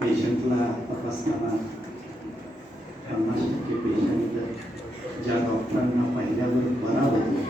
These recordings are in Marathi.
पेशंटला तपासताना पन्नास टक्के पेशंट ज्या डॉक्टरांना पहिल्यावर बरा होतो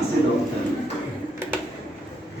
असे डॉक्टर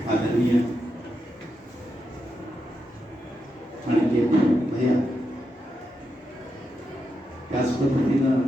आदरणीय आणि भया त्याच पद्धतीनं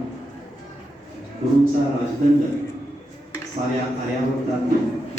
गुरुचा राजदंड साऱ्या आर्यावर्तात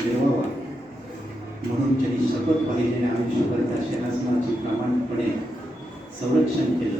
देवावा म्हणून ज्यांनी शपथ पाहिलेल्या आयुष्यभर त्या शासनाचे प्रामाणिकपणे संरक्षण केलं.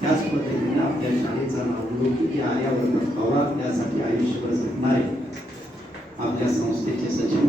त्याच पद्धतीने आपल्या शाळेचा नावलौकिक या आर्यावर्तात त्यासाठी आयुष्यभर झटणारे आपल्या संस्थेचे सचिव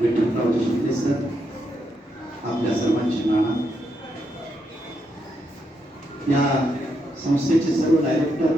विठ्ठलराव शिंदे सर आपल्या सर्वांचे नाणा या संस्थेचे सर्व डायरेक्टर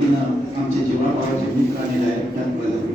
वतीनं पद्धतीनं आमचे जीवाभावाचे मित्र आणि director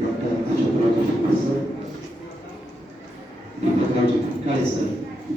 doctor Ashokrao Shinde sir Deepakraoji Phutkale sir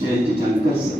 Jayanti Jankar sir.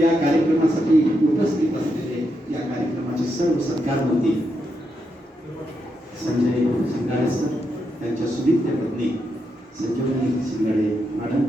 या कार्यक्रमासाठी उपस्थित असलेले या कार्यक्रमाचे सर्व सत्कारमंत्री संजय शिंगाडे सर त्यांच्या सुदित्य पत्नी संजीवनी शिंगाडे मॅडम.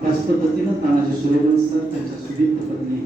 त्याच पद्धतीनं तानाजी सुरेवन सर त्यांच्या सुदित्य पत्नी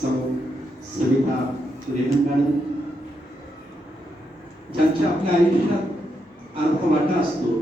सौ सविता सूर्यवंश मॅडम ज्यांच्या आपल्या आयुष्यात अर्थ वाटा असतो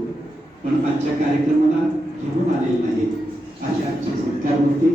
पण आजच्या कार्यक्रमाला घेऊन आलेले नाहीत अशा आजचे सत्कारमूर्ती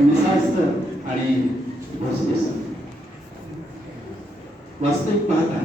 मिसाळ सर आणि भोसले सर वास्तविक पाहता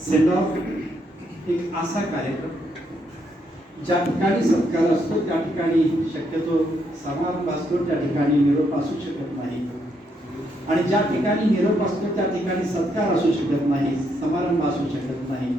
सेंड ऑफ एक असा कार्यक्रम ज्या ठिकाणी सत्कार असतो त्या ठिकाणी शक्यतो समारंभ असतो त्या ठिकाणी निरोप असू शकत नाही. आणि ज्या ठिकाणी निरोप असतो त्या ठिकाणी सत्कार असू शकत नाही समारंभ असू शकत नाही.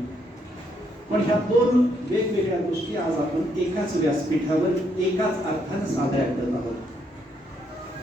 पण ह्या दोन वेगवेगळ्या गोष्टी आज आपण एकाच व्यासपीठावर एकाच अर्थाने साजऱ्या करत आहोत.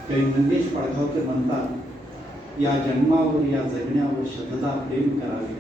कवी मंगेश पाडगावकर म्हणतात या जन्मावर या जगण्यावर शतदा प्रेम करावे.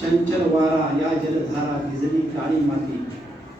चंचल वारा या जलधारा भिजली काळी माती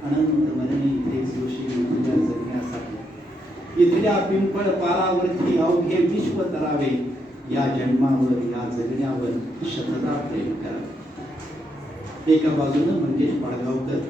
अनंत मननी थे जोशी तुझ्या जगण्यासाठी इथल्या पिंपळ पारावरती अवघे विश्व तरावे या जन्मावर या जगण्यावर शतदा प्रेम करावे एका बाजूनं मंगेश पाडगावकर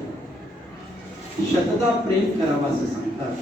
शतदा प्रेम करावा असं सांगतात.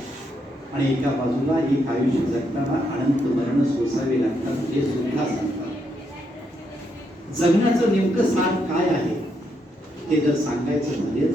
आणि एका बाजूला एक आयुष्य जगताना अनंत मरण सोसावे लागतात हे सुद्धा सांगतात. जगण्याचं नेमकं सार काय आहे? ते जर सांगायचं झाले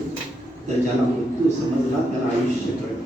तर ज्याला मृत्यू समजला त्याला आयुष्य कळलं.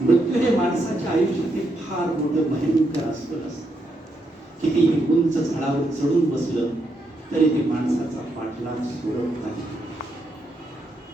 मृत्यू हे माणसाच्या आयुष्यातील फार मोठं भयंकर अस्सल असतं. कितीही उंच झाडावर चढून बसलं तरी ते माणसाचा पाठलाग सोडत नाही.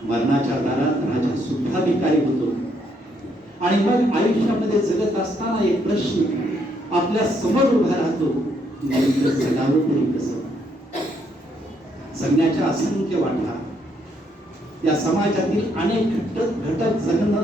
मरणाच्या दारात राजा सुद्धा विकारी होतो. आणि मग आयुष्यामध्ये जगत असताना एक प्रश्न आपल्यासमोर उभा राहतो जगावं तरी कसं? जगण्याच्या असंख्य वाटा या समाजातील अनेक घटक घटक जगणं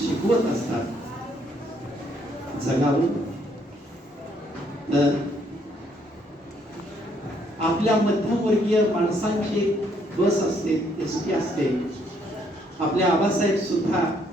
शिकवत असतात. जगावं. तर आपल्या मध्यमवर्गीय माणसांची एक बस असते एसटी असते. आपल्या आबासाहेब सुद्धा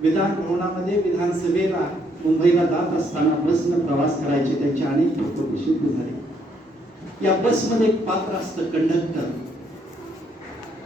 विधान भवनामध्ये विधानसभेला मुंबईला जात असताना बसनं प्रवास करायचे त्यांचे अनेक लोक प्रसिद्ध झाले. या बसमध्ये एक पात्र असतं कंडक्टर.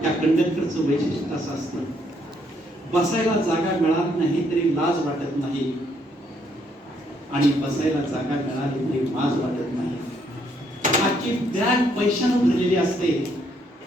या कंडक्टरचं वैशिष्ट्य असं असतं. बसायला जागा मिळाली नाही तरी लाज वाटत नाही. आणि बसायला जागा मिळाली तरी माज वाटत नाही. आजची बॅग पैशानं भरलेली असते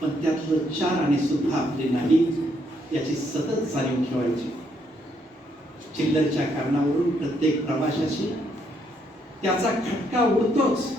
पण त्यातलं चार आणि सुद्धा आपले नाही याची सतत जाणीव ठेवायची. चिल्लरच्या कारणावरून प्रत्येक प्रवाशाशी त्याचा खटका उडतोच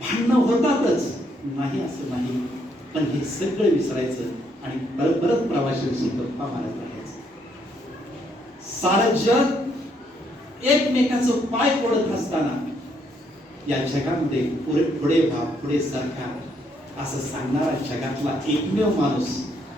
भांडणं होतातच नाही असं नाही पण हे सगळं विसरायचं. आणि परत परत प्रवाशांशी गप्पा मारत राहायचं सारं जग एकमेकाचं पाय पडत असताना या जगामध्ये पुढे पुढे व्हा पुढे सरका असं सांगणारा जगातला एकमेव माणूस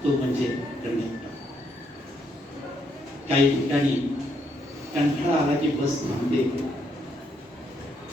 तो म्हणजे कंडक्टर काही ठिकाणी कंठाळा आला की बस थांबते.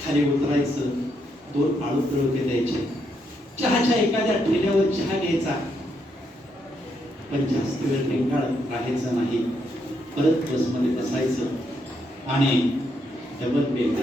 खाली उतरायचं दोन आळू तळके द्यायचे चहाच्या एखाद्या ठेल्यावर चहा घ्यायचा. पण जास्त वेळ रेंगाळ राहायचं नाही. परत बसमध्ये बसायचं आणि डबल बेल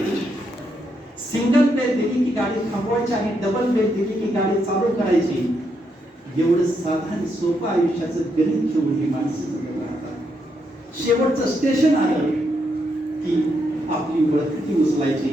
सिंगल बेल दिली की गाडी थांबवायची आणि डबल बेल दिली की गाडी चालू करायची. एवढं साधारण सोपं आयुष्याचं गणित घेऊन ही माणसं राहतात शेवटचं स्टेशन आलं की आपली वळखती उचलायची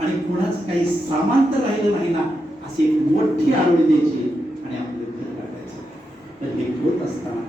आणि कुणाचं काही सामान तर राहिलं नाही ना अशी एक मोठी आरोळी द्यायची आणि आपलं घर गाठायचं होत असताना.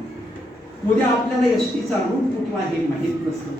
उद्या आपल्याला एस टीचा रूट कुठला हे माहीत नसतं.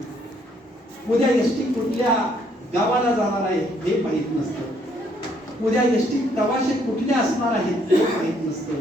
उद्या एस टी कुठल्या गावाला जाणार आहे हे माहीत नसतं. उद्या एस टी प्रवासी कुठले असणार आहेत हे माहीत नसतं.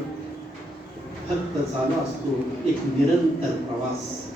फक्त चालू असतो एक निरंतर प्रवास.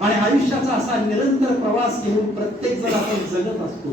आणि आयुष्याचा असा निरंतर प्रवास घेऊन प्रत्येक जण आपण जगत असतो.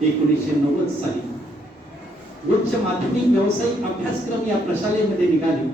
एकोणीसशे नव्वद साली उच्च माध्यमिक व्यावसायिक अभ्यासक्रम या प्रशालेमध्ये निघाले.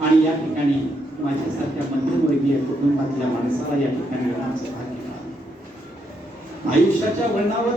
आणि या ठिकाणी माझ्यासारख्या मध्यमवर्गीय कुटुंबातल्या माणसाला या ठिकाणी येण्याचं भाग्य मिळालं आयुष्याच्या वळणावर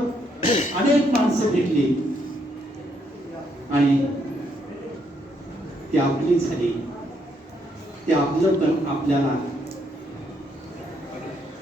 अनेक माणसं भेटली. आणि ती आपली झाली. ते आपलं तर आपल्याला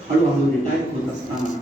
हळूहळू रिटायर होत असताना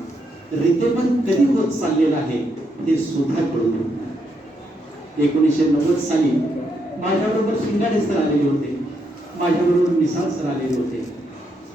रितेपण कधी होत चाललेलं आहे हे सुद्धा कळून एकोणीसशे नव्वद साली माझ्याबरोबर शिंगाडे सर आलेले होते. माझ्याबरोबर मिसाळ सर आलेले होते.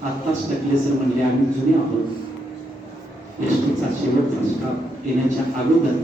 आत्ताच टकले सर म्हणले आम्ही जुने आहोत. एसटीचा शेवटचा स्टॉप येण्याच्या अगोदर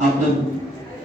आपण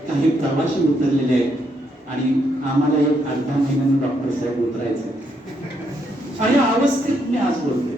काही प्रवासी उतरलेले आहेत आणि आम्हाला एक अर्धा महिन्यानं डॉक्टर साहेब उतरायचं आणि अवस्थेत मी आज बोलतोय.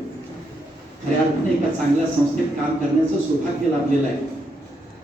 खऱ्या अर्थाने एका चांगल्या संस्थेत काम करण्याचं सौभाग्य लाभलेलं आहे.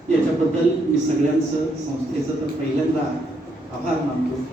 याच्याबद्दल मी सगळ्यांचं संस्थेचं तर पहिल्यांदा आभार मानतो.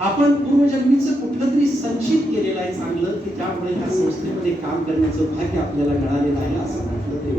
आपण पूर्वजन्मीचं कुठलं तरी संचित केलेलं आहे चांगलं की त्यामुळे ह्या संस्थेमध्ये काम करण्याचं भाग्य आपल्याला मिळालेलं आहे असं म्हटलं ते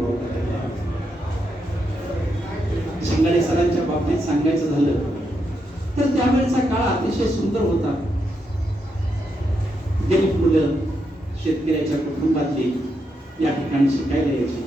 शिंगाडे सरांच्या बाबतीत सांगायचं झालं तर त्यावेळेचा काळ अतिशय सुंदर होता. गरीब मुलं शेतकऱ्याच्या कुटुंबातली या ठिकाणी शिकायला यायची.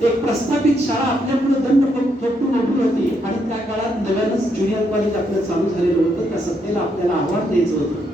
एक प्रस्थापित शाळा आपल्यापुढे दंड थोपटून उभी होती. आणि त्या काळात नव्यानच ज्युनियर कॉलेज आपलं चालू झालेलं होतं. त्या सत्तेला आपल्याला आव्हान द्यायचं होतं.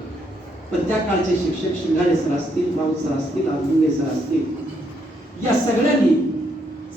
पण त्या काळचे शिक्षक शिंगाडे सर असतील भाऊ सर असतील अजुंगे सर असतील या सगळ्यांनी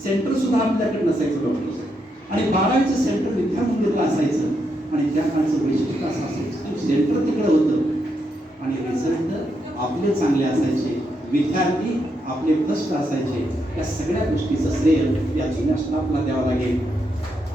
सेंटर सुद्धा आपल्याकडे नसायचं डॉक्टर आणि बारावीचं सेंटर विद्यामंदिरला असायचं. आणि त्या काळचं वैशिष्ट्य असं असायचं सेंटर तिकडे होतं. आणि रिझल्ट आपले चांगले असायचे. विद्यार्थी आपले फर्स्ट असायचे या सगळ्या गोष्टीचं श्रेय या जुन्या स्टाफला द्यावं लागेल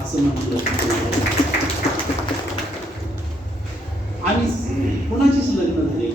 असं म्हटलं. आणि कोणाचीच लग्न झाले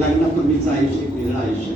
लग्नापूर्वीचं आयुष्य एक वेगळं आयुष्य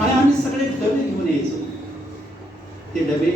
आणि आम्ही सगळे डबे घेऊन यायचो. ते डबे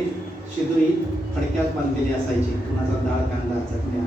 शिदोरी फडक्यात बांधलेले असायचे. कुणाचा डाळ कांदा चटण्या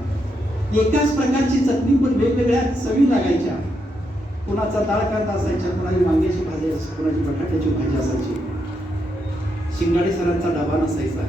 एकाच प्रकारची चटणी पण वेगवेगळ्या चवी लागायच्या. कुणाचा डाळ कांदा असायचा कुणाची वांग्याची भाजी असायची कुणाची बटाट्याची भाजी असायची. शिंगाडे सरांचा डबा नसायचा.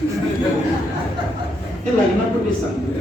हे लग्नापूर्वी सांगतो.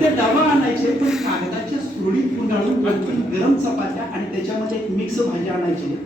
ते डबा आणायचे पण कागदाच्या सुरळीत गुंडाळून आणखी गरम चपात्या आणि त्याच्यामध्ये एक मिक्स भाजी आणायची.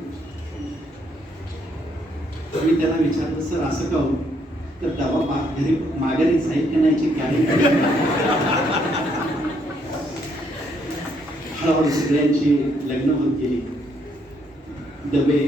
मी त्याला विचारलं सर असं का हो? तर तेव्हा घरी माघारी साहित्य न्यायची नाही हळूहळू सगळ्यांची लग्न होत गेली. डबे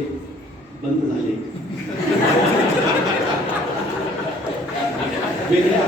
बंद झाले. वेगळ्या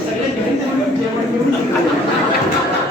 सगळे घरी जाऊन जेवण करून शिकले.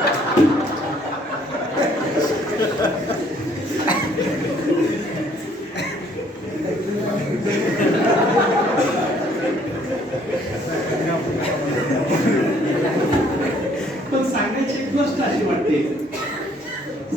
पण सांगायची एक गोष्ट अशी वाटते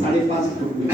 साडेपाच फूट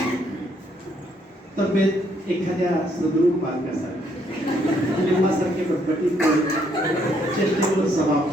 तब्येत एखाद्या सदृढ पालकासारखी. लिंबासारखे बटबटीत चेष्टेवर स्वभाव.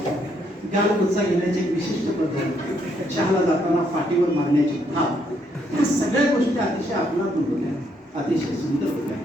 गाल गुच्चा घेण्याची विशिष्ट पद्धत. चहाला जाताना फाटीवर मारण्याची भाव या सगळ्या गोष्टी अतिशय आपणातून होत्या. अतिशय सुंदर होत्या.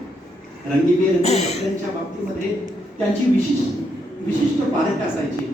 रंगीबेरंगी कपड्यांच्या बाबतीमध्ये त्यांची विशिष्ट विशिष्ट पारख असायची.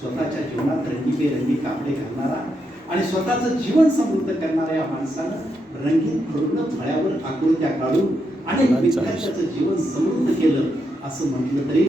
स्वतःच्या जीवनात रंगीबेरंगी कापडे घालणारा आणि स्वतःचं जीवन समृद्ध करणाऱ्या या माणसानं रंगीत फळून फळ्यावर आकृत्या काढून अनेक विद्यार्थ्याचं जीवन समृद्ध केलं असं म्हटलं तरी